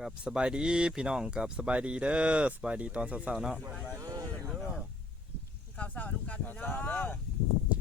กับสบายดีพี่น้องกับสบายดีเด้อสบายดีตอนเช้าๆเนาะข้าวเสาน้ำกันพี่น้อง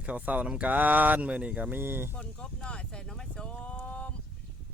ข้าวเช้าน้ำกันมื้อนี้ก็มีปนกบหน่อยใส่หน้ำไม้ส้ม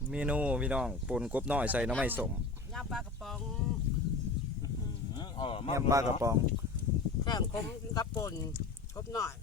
เมนูพี่น้องปนกบน้อยใส่หน้ำไม้สมย่างปลากระป๋องแม่ปลากระป๋องแข่งคมกับปนกบหน่อย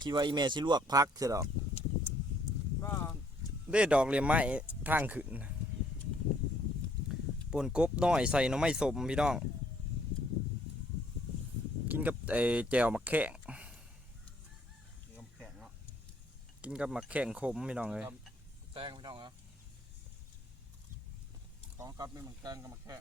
คิดว่าอีเมสิลวกพักเสียดอกก็ได้ดอกเลียมไม้ทางขึ้น ปนกบน้อยใส่หน้ำไม้สมพี่น้อง กินกับไอ้แจ่วมักแข้งกำแข็งเนาะกินกับมักแข้งคมพี่น้องเลยแซงพี่น้องเหรอของกับนี่มันแซงกันมาแค่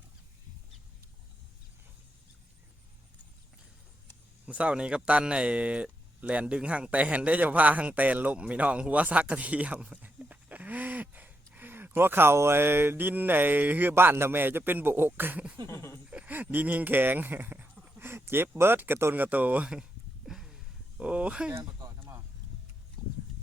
มื้อเช้านี้กับตันไอ้แลนดึงหางแตนได้จะพาหางแตนล่มพี่น้องหัวซักกระเทียม หัวเข่าไอ้ดินไอ้เฮือบ้านทำแม่จะเป็นโบก ดินหิงแข็ง เจ็บเบิดกระตนกระโต โอ้ยแซงมาก่อนใช่ไหม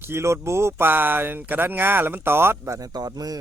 ขี่รถบูปลากระด้านง่าแล้วมันตอดบาดในตอดมือ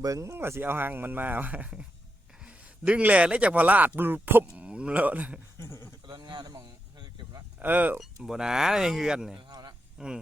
เบิ้งว่าสิเอาหางมันมาดึงแหลนได้จากพลาดบลูพุ่มแล้วตอนงานได้มองให้เก็บละเออบ่นาในเฮือนนี่เท่าละอืม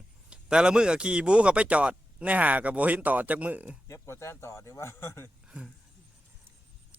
แต่ละมือก็ขี่บูเขาไปจอด ในหากับโบเห็นต่อจากมือเก็บกว่าแซงต่อดีว่า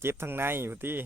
เจ็บทางในอยู่ที่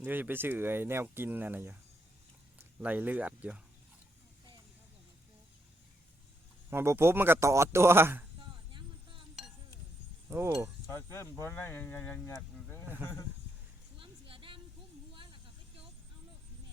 เดี๋ยวสิไปซื้อไอ้แนวกินนั่นน่ะอยู่ไหลเลือดอยู่มันบปุ๊บมันก็ตอดตัว โอ้ ซอยเกินพ้นได้ยังยังยังยัง สวมเสือดำคลุ้มหัวแล้วก็ไปจบเอาลูกแม่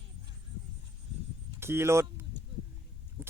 ขี่รถ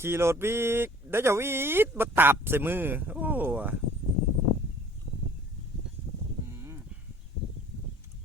ขี่รถวิกเดี๋ยวจะวิดมาตับใส่มือ โอ้ว่ะ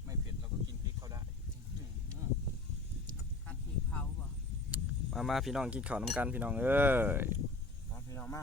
ไม่เผ็ดเราก็กินพริกเขาได้กัดผีเผาบ่มามาพี่น้องกินข้าวน้ำกันพี่น้องเอ้ยมาพี่น้องมา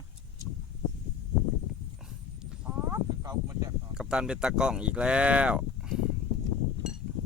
เกามาแจกต่อกับตันเป็นตากล้องอีกแล้ว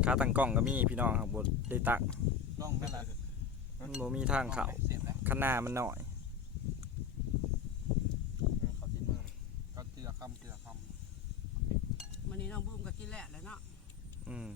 ค่าตั้งกล้องก็มีพี่น้องครับบดได้ตักน้องเป็นไร มันบ่มีทางเขาเสียบแล้วข้างหน้ามันหน่อยเขาติดมือเขาตีละคำตีละควันนี้น้องบูมก็กินแหละเลยเนาะอืม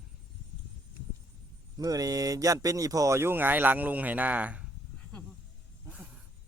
มือนี้ย่านเป็นอีพออยู่หงายหลังลุงให้หน้า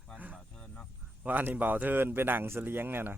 ำวันบ่าวเทินเนาะว่านี่เบาเทินไปนั่งเสลียงเนี่ยนะ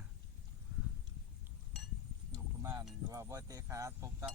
ลูกขึ้นบ้านหรือว่าบ่เตะขาตกตับ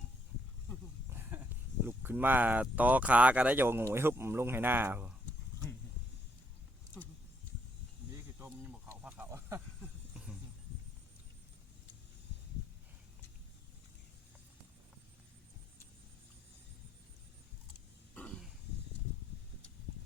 ลุกขึ้นมาต่อขาก็ได้โยงงวยฮึบลุงให้หน้า นี่คือต้มยังบอกเขาผ้าเขา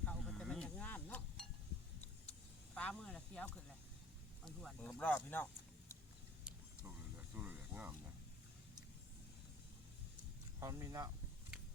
เขาก็จะมันอย่างงามเนาะฟ้า มือละเคี้ยวขึ้นเลยมันหวนเปิดรอบพี่น้องสู้เหลือสู้เหลืองามนะพร้อมนี่เนาะ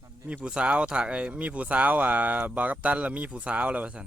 น้ำมีเย็นผู้สาวถักไอ้มีผู้สาวอะบาวกับตันแล้วมีผู้สาวแล้วว่าซั่น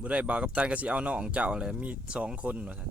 บ่ได้บาวกับตันก็สิเอาน้องเจ้าแหละมีสองคนว่าซั่น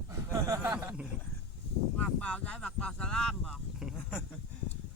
หมากเปล่าย้ายหมากเปล่าสลามบ่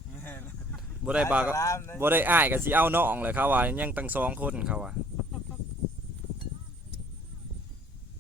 แม่นบ่ได้บาวกับ บ่ได้อ้ายก็สิเอาน้องเลยเขาว่ายังตั้งสองคนเขาว่า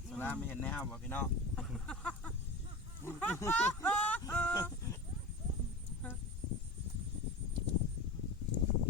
ส ลามไม่เห็นแนวบ่พี่น้อง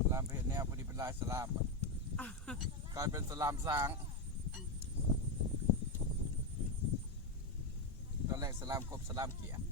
สลามไปเห็นแนวพอดีเป็นลายสลามอะกลายเป็นสลามสาง ตอนแรกสลามครบสลามเกียร์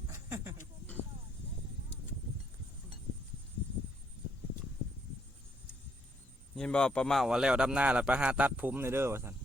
ยินบ่ประมาณว่าแล้วดำหน้าแล้วไปหาตัดผมนี่เด้อว่าซั่น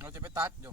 เราจะไปตัดอยู่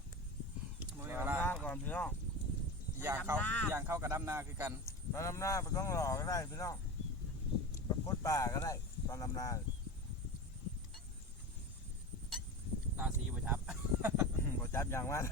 มือเวลาก่อนพี่น้องอย่างเข้าอย่างเข้ากับดำนาคือกันตอนลำหน้าไปต้องหล่อก็ได้พี่น้องแบบพุดป่าก็ได้ ตอนลำหน้าตาสีประทับบ่จับอย่างมัน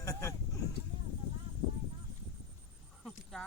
จ้า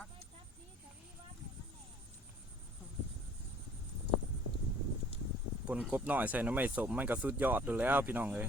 ปนกบน้อยใส่น้ำไม่สมมันก็สุดยอดอยู่แล้วพี่น้องเอ้ย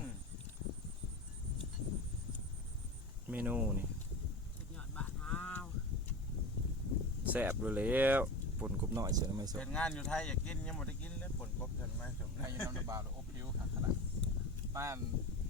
เมนูนี่สุดยอดบาทฮาวแซ่บอยู่แล้วปนกบน้อยใส่น้ำไม่สเป็มนงานอยู่ไทยอยากกินยังบ่ได้กินเลยผลกบกันมาสมในยน้ำบาลอบผิวขาดขนาดบ้าน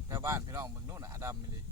แถวบ้านพี่น้องเมืองนู่นน่ะดำไปเลย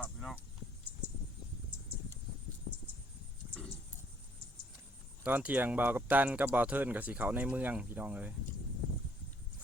อดพี่น้องตอนเที่ยงบ่าวกับตันกับบ่าวเทิร์นกับสีเขาในเมืองพี่น้องเลย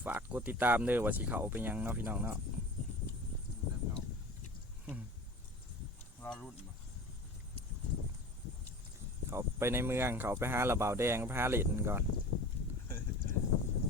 ฝากกดติดตามเด้อว่าสีเขาเป็นหยังเนาะพี่น้องเนาะรอรุ่นมาเขาไปในเมืองเขาไปหาระบ่าวแดงไปหาเหรนก่อน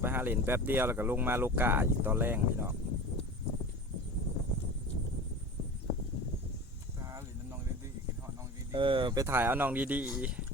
ไปหาเหรนแป๊บเดียวแล้วก็ลงมาโลกาอีกตอนแรกพี่น้อง ตาหรือน้องดีๆกินหอดน้องดี เออ ไปถ่ายเอาน้องดี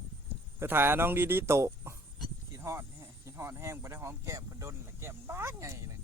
ๆ ไปถ่ายเอาน้องดีๆโตะๆกินหอดแห้งกินหอดแห้งบ่ได้หอมแก้มบ่ดนแต่แก้มบ้าไงนึง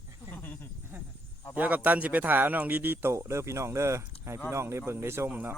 เดี๋ยวกับตันสิไปถ่ายเอาน้องดีๆโตะเด้อพี่น้องเด้อ ให้พี่น้องได้เบิ่งได้ชมเนาะ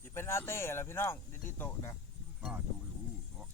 สิเป็นอาเต้แหละพี่น้องดิดิโตะนะป้าจะมาอยู่นี่เนาะ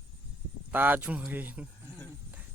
ตาชุ่มเห็น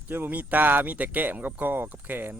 เจ้าบ่มีตา มีแต่แก้มกับคอกับแขน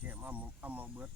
แกมาเอามาเบิด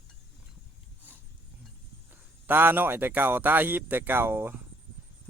ตาน้อยแต่เก่า ตาฮิปแต่เก่า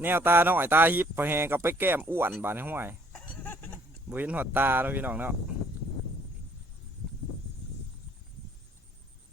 แนวตาน้อยตาฮิปพอแหงก็ไปแก้มอ้วนบาดในห้วยบ่เห็นหอดตาเนาะพี่น้องเนาะ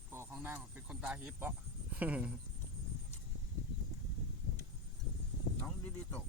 พอข้างหน้าผมเป็นคนตาฮิปเปาะน้องดิดิโตะ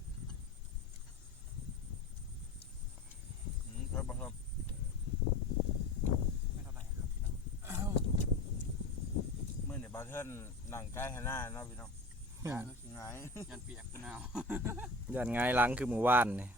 อืมครับครับไม่เท่าไหร่ครับพี่น้องเมื่อเนี่ยบาเทิร์นหนังใกล้หน้าเนาะพี่น้อง ยานสิไงยันเปียกกูหนาวยันไงายหลังคือหมู่บ้านนี่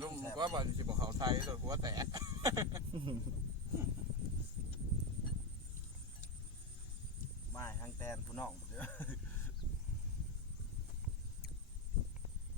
ลุงก็บอกสิบอกเขาใส่ส่วนหัวแตกไม่ทางแตนผู้น้องเด้อ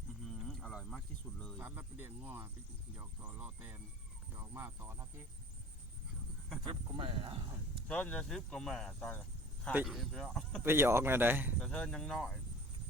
อื้อหืออร่อยมากที่สุดเลยร้านแบบเดียนง่วไปหยอกต่อล่อแตนหยอกมาต่อทักที่ ทริปก็ไม่เอาเชิญจะซิปก็แม่ตอนหายพี่น้องไปหยอกแน่ได้แต่เชิญยังน้อย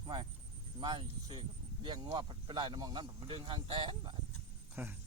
ไม่สิเลี้ยงง่วไปไล่น้ำมองนั้นแบบดึงหางแตน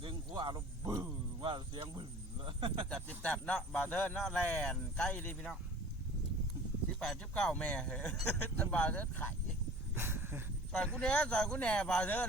ดึงหัวเราบึ้งว่าเสียงบึ้งเลยจับจิบจับเนาะบาเทิร์นเนาะแลนใกล้ดีพี่น้องสิบแปดสิบเก้าแม่เฮ้ยจะบาเทิร์นไข่ใส่กูแหน่ใส่กูแหน่บาเทิร์น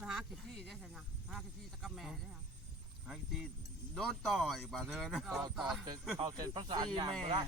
มาหาขี้ซี่ได้ใช่ไหมหาขี้ซี่ตะกับแม่ได้ค่ะไอ้ที่ โดนต่อยบาเทิร์นต่อต่อเสร็จเอาเสร็จประสานยางไปได้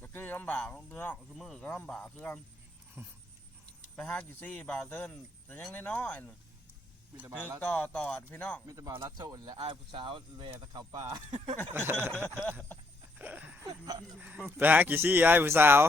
ก็คือลำบากพี่น้องคือมือก็ลำบากคือกันไปหากี่ซี่บาเทิร์นแต่ยังน้อยๆน่ะมีแต่บาคือรัดต่อต่อพี่น้องมีแต่บารัดโซนและอ้ายผู้สาวเวตะเขาป่าไปหากี่ซี่ไอ้ผู้สาว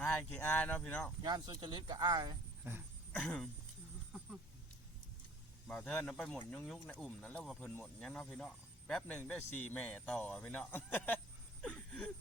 อายขี้อายเนาะพี่น้องงานโซเชียลิสต์กับอ้าย บาเทิร์นนั้นไปหมุนยุกๆในอุ่มนั้นแล้วว่าเพิ่นหมุนยังเนาะพี่น้องแป๊บหนึ่งได้สี่แม่ต่อพี่น้อง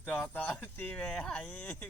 ต่อต่อสี่แม่ให้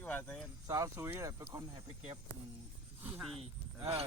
บาเทิร์นสาวซุยเลยเป็นคนให้ไปเก็บอืมขี้หาขี้เออ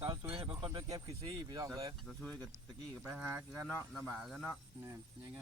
สาวซุยให้เป็นคนไปเก็บขี้ซี่พี่น้องเลยจะช่วยกับตะกี้ก็ไปหาคือกันเนาะลำบากกันเนาะนี่ยังไง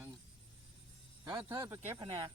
เธอเธอไปเก็บคะแนน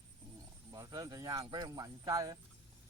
บอกเธอกันย่างไปหมันใจ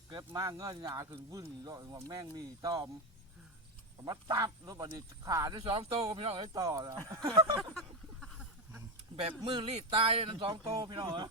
เก็บมาเงินหยาถึงวุ่นก็ว่าแม่งมีตอม มาตับแล้วบัดนี้ขาดได้สองโตพี่น้องไอ้ต่อแล้ว แบบมือรีดตายเลยนั่นสองโตพี่น้องเอ้ย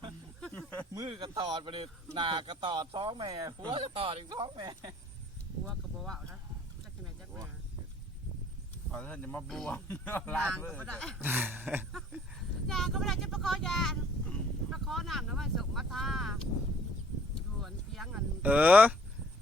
มือกระตอดบัดนี้หนากระตอดสองแม่หัวกระตอดอีกสองแม่หัวกระบอกว่านะจักแม่จักแม่บาเทิร์นจะมาบวมยางก็ไม่ได้ยางก็ไม่ได้จะประคอยางประคอน้ำแล้วมาส่งมาทาด่วนเพียงอันเออ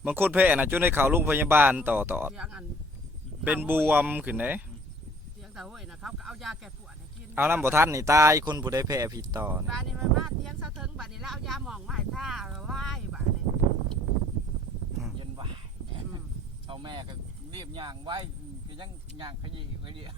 บางคนแพ้น่ะจนได้เข้าโรงพยาบาลต่อต่อเพียงอัน เป็นบวมขึ้นเด้เพียงแต่ห้วยนะเขาก็เอายาแก้ปวดให้กินเอาน้ำบ่ทันนี่ตายคนผู้ได้แพ้ผิดต่อนี่บ้านนี้มันมาเตียงเสะเทิงบ้านนี้แล้วเอายาหมองมาให้ท่าไหว้บ้านนี้เย็นวายอืมเอาแม่ก็รีบย่างไว้ก็ยังย่างขยี้ไว้เดียว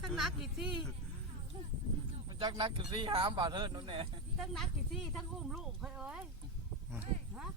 ทั้งนักกี่ที่มันจักนักคือซี่หามบาทเทิดนู่นแน่ทั้งนักกี่ที่ทั้งอุ้มลูกเฮ้ยเอ้ยฮะ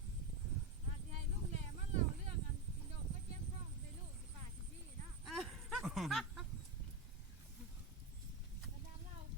บ่จัก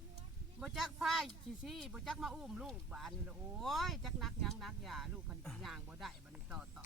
หัวบ่จักพายกี่ที่บ่จักมาอุ้มลูกบ้านนี่ละโอ้ยจักนักยังนักอย่าลูกคันย่างบ่ได้บ้านนี้ต่อต่อ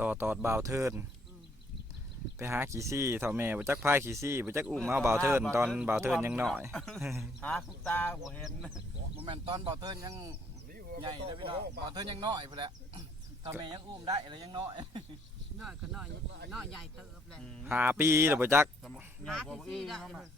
ต่อตอดบ่าวเทิร์นอืมไปหาขี้ซี่เท่าแม่บ่จักพายขี้ซี่บ่จักอุ้มเอาบ่าวเทิร์นตอนบ่าวเทิร์นยังน้อยหาคุณตาบ่เห็นโมเมนต์ตอนบาทเทิดยังใหญ่เลยพี่น้องบาทเทิดยังน้อยไปแหล้วถ้าแม่ยังอุ้มได้แล้วยังน้อย น้อยก็น้อยน้อยใหญ่เติบเลยหาปีแล้วบ่จักหาที่ซี่ได้เลย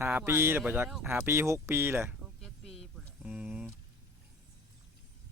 หาปีแล้วบ่จักหาปีหกปีแหละหกเจ็ดปีพุ่นแหละอืม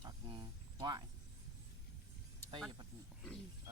ปักไหวเตะปัด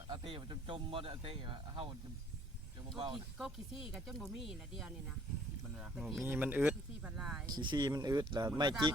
อาเตะมันจมๆหมดอาเตะเฮาจะจะก็เบาขี้ก็ขี้ซี่กับจนบ่มีแหละเดียวนี่นะๆมันนะบ่มีมันอึดขี้ซี่พันลายขี้ซี่มันอึดแล้วไม่จิก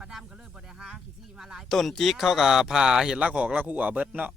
ปลาดำก็เลยบ่ได้หาขี้ซี่มาหลายปีต้นจิกเขาก็ผ่าเห็ดลักหอกลักหัวเบิดเนาะ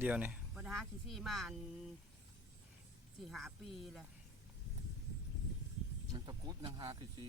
เดียวนี่บ่ได้ หาขี้ซี่มาอันสี่หาปีแหละมันตะกุดยังหาคือสิ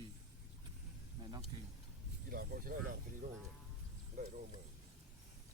แม่น้องกินกีฬาก็ใช้ได้อย่างที่โลกได้โลกมา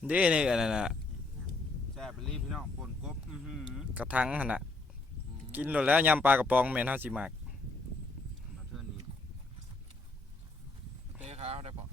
เด้นี่อันนั้นน่ะแซ่บไปรีพี่น้องปนกบอื้อหือกระทังหั่นน่ะกินโลดแล้วยำปลากระป๋องแม่นเฮาสิมักบ่าวเทิร์นนี่เตะขาได้ปะ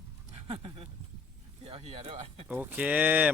เดี๋ยวเฮียด้วยโอเค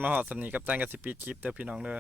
มาหอดสำนีกับตันกับสิปีดคลิปเด้อพี่น้องเด้อ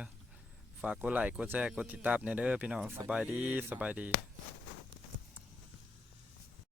ฝากกดไลค์กดแชร์กดติดตามเนี่ยเด้อพี่น้องสบายดีสบายดี